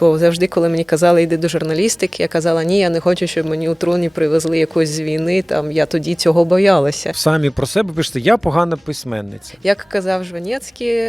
Бо завжди, коли мені казали, йди до журналістики, я казала, ні, я не хочу, щоб мені у троні привезли якусь з війни. Там я тоді цього боялася. Самі про себе пишете, я погана письменниця. Як казав Жванецький,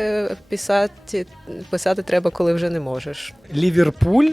писати, писати треба, коли вже не можеш. Ліверпуль,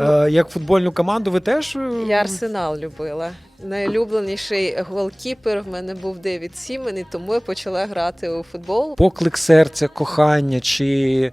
е, як футбольну команду, ви теж. е, Я Арсенал любила. Найулюбленіший голкіпер в мене був Девід Сімен, і тому я почала грати у футбол. Поклик серця, кохання, чи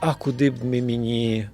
а куди б ми мені.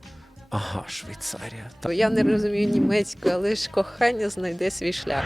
Ага, Швейцарія. Я не розумію німецьку, але ж кохання знайде свій шлях.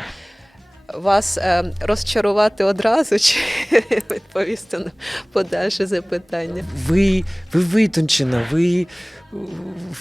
Вас е, розчарувати одразу чи відповісти на подальше запитання? Ви, ви витончена, ви,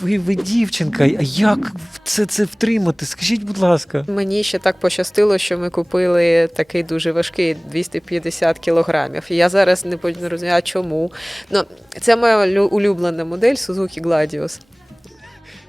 ви, ви дівчинка. А як це, це втримати? Скажіть, будь ласка. Мені ще так пощастило, що ми купили такий дуже важкий 250 кілограмів. І Я зараз не розумію, а чому. Ну, це моя лю- улюблена модель Suzuki Gladius.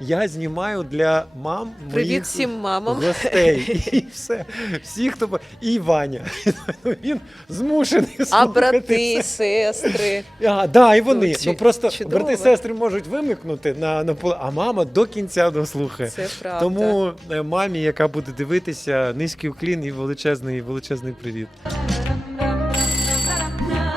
Я знімаю для мам Привіт всім мамам. гостей. І все. Всі, хто по- і Ваня. Він змушений А слухати брати, це. сестри. А, да, і вони. Ну, Ну, просто чудово. брати сестри можуть вимикнути на, на поле, а мама до кінця дослухає. Це правда. Тому е, мамі, яка буде дивитися, низький уклін і величезний, величезний привіт.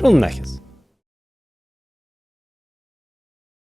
Schon nachher.